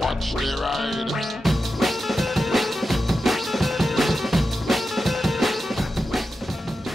Watch me ride.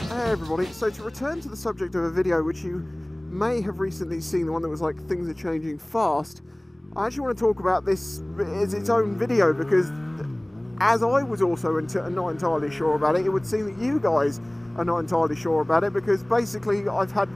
Hey everybody, so to return to the subject of a video which you may have recently seen, the one that was like things are changing fast, I actually want to talk about this as its own video because as I was also not entirely sure about it, it would seem that you guys are not entirely sure about it because basically I've had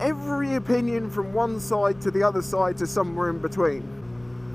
every opinion from one side to the other side to somewhere in between.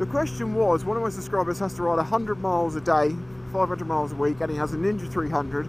The question was one of my subscribers has to ride 100 miles a day, 500 miles a week, and he has a Ninja 300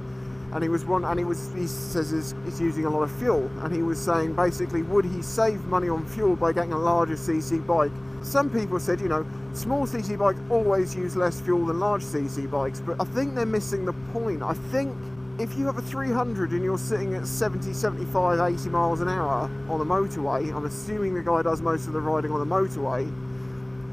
and he was one and he was he says is using a lot of fuel and he was saying basically would he save money on fuel by getting a larger cc bike? Some people said you know small cc bikes always use less fuel than large cc bikes but i think they're missing the point. I think if you have a 300 and you're sitting at 70 75 80 miles an hour on the motorway i'm assuming the guy does most of the riding on the motorway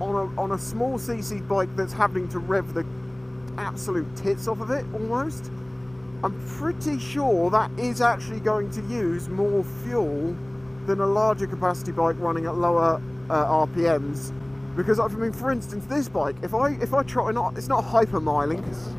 on a, on a small cc bike that's having to rev the absolute tits off of it almost I'm pretty sure that is actually going to use more fuel than a larger capacity bike running at lower uh, RPMs. Because I mean, for instance, this bike, if I if I try not, it's not hypermiling. 'cause,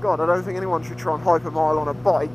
God, I don't think anyone should try and hypermile on a bike.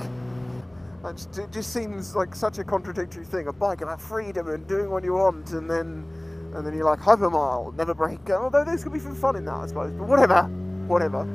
It just, it just seems like such a contradictory thing. A bike about freedom and doing what you want, and then and then you're like hypermile, never brake. Although there's gonna be some fun in that, I suppose. But whatever, whatever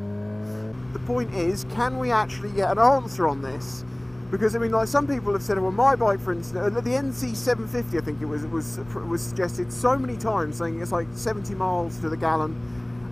the point is, can we actually get an answer on this? Because I mean, like some people have said, well, my bike, for instance, uh, the NC750, I think it was, was was suggested so many times, saying it's like 70 miles to the gallon.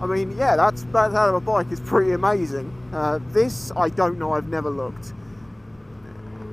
I mean, yeah, that's that out of a bike is pretty amazing. Uh, this, I don't know, I've never looked.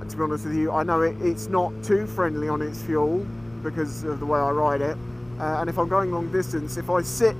To be honest with you, I know it, it's not too friendly on its fuel because of the way I ride it. Uh, and if I'm going long distance, if I sit,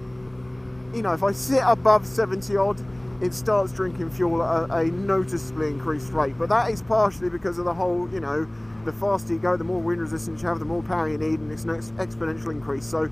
you know, if I sit above 70 odd, it starts drinking fuel at a, a noticeably increased rate. But that is partially because of the whole, you know, the faster you go, the more wind resistance you have, the more power you need, and it's an ex- exponential increase. So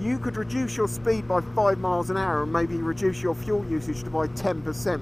you could reduce your speed by five miles an hour and maybe reduce your fuel usage to by 10%.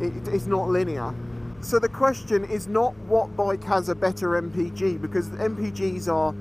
It, it's not linear. So the question is not what bike has a better MPG, because the MPGs are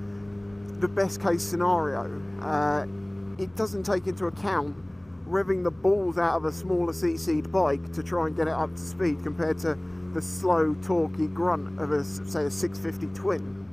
the best case scenario. Uh, it doesn't take into account revving the balls out of a smaller CC'd bike to try and get it up to speed compared to the slow, torquey grunt of a say a 650 twin.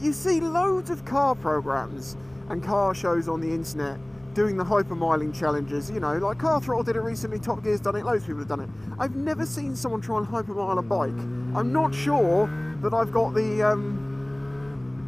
You see loads of car programs and car shows on the internet doing the hypermiling challenges. You know, like Car Throttle did it recently, Top Gear's done it, loads of people have done it. I've never seen someone try and hypermile a bike. I'm not sure that I've got the um,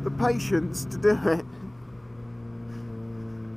the patience to do it.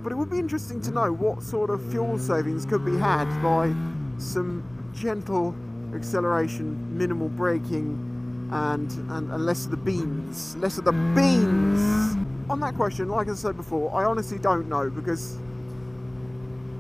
But it would be interesting to know what sort of fuel savings could be had by some gentle acceleration, minimal braking, and, and, and less of the beans. Less of the beans! On that question, like I said before, I honestly don't know because,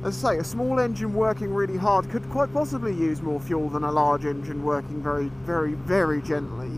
as I say, a small engine working really hard could quite possibly use more fuel than a large engine working very, very, very gently.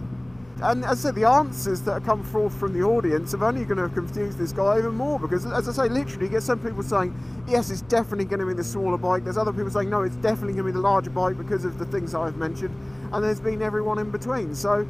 And as I said, the answers that have come forth from the audience are only going to confuse this guy even more because, as I say, literally, you get some people saying, yes, it's definitely going to be the smaller bike. There's other people saying, no, it's definitely going to be the larger bike because of the things I've mentioned. And there's been everyone in between. So,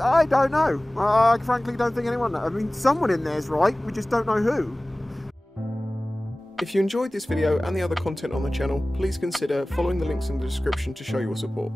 I don't know. I frankly don't think anyone. I mean, someone in there's right, we just don't know who. If you enjoyed this video and the other content on the channel, please consider following the links in the description to show your support.